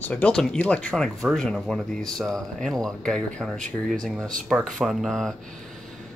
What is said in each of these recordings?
So I built an electronic version of one of these uh, analog Geiger counters here using the SparkFun uh,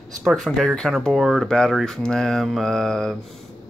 SparkFun Geiger counter board, a battery from them, a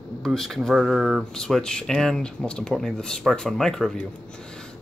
boost converter switch, and most importantly the SparkFun MicroView.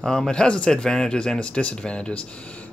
Um, it has its advantages and its disadvantages,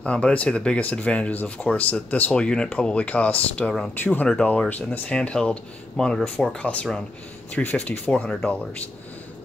um, but I'd say the biggest advantage is, of course, that this whole unit probably cost around $200, and this handheld Monitor 4 costs around $350,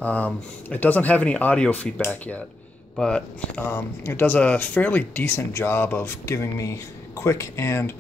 $400. Um, it doesn't have any audio feedback yet but um, it does a fairly decent job of giving me quick and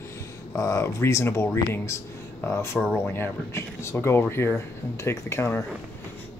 uh, reasonable readings uh, for a rolling average. So I'll go over here and take the counter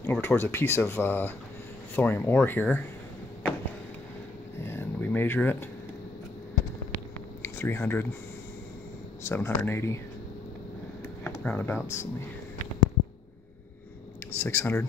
over towards a piece of uh, thorium ore here. And we measure it. 300 780 roundabouts 600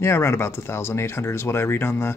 yeah, around about the 1,800 is what I read on the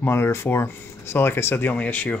monitor for. So like I said, the only issue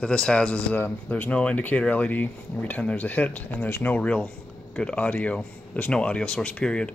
that this has is um, there's no indicator LED every time there's a hit, and there's no real good audio. There's no audio source, period,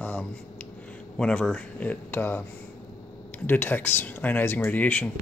um, whenever it uh, detects ionizing radiation.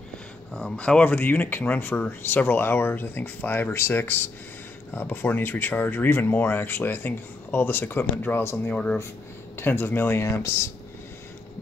Um, however, the unit can run for several hours, I think five or six, uh, before it needs recharge, or even more actually. I think all this equipment draws on the order of tens of milliamps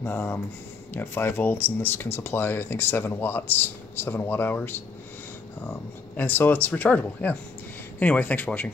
um, at 5 volts, and this can supply, I think, 7 watts, 7 watt hours. Um, and so it's rechargeable, yeah. Anyway, thanks for watching.